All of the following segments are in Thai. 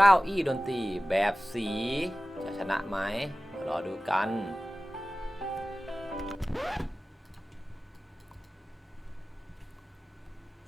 เก้าอี้ดนตรีแบบสี จะชนะไหมรอดูกัน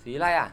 สีอะไรอะ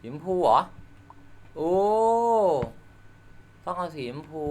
สีชมพูเหรอ โอ้ ต้องเอาสีชมพู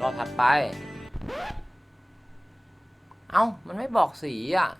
รอบถัดไป เอ้า มันไม่บอกสีอะ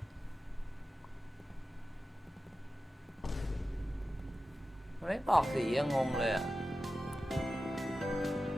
มันไม่บอกสีอะงงเลยอะ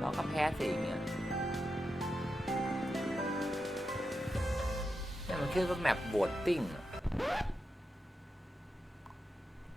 เราก็แพ้สีเงี้ยเนี่ยมันคือว่าแมปบวตติ้ง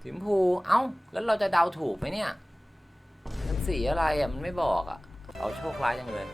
สีชมพู เอ้า แล้วเราจะเดาถูกไหมเนี่ยมันสีอะไรอะ มันไม่บอกอะ เอาโชคร้ายจังเลย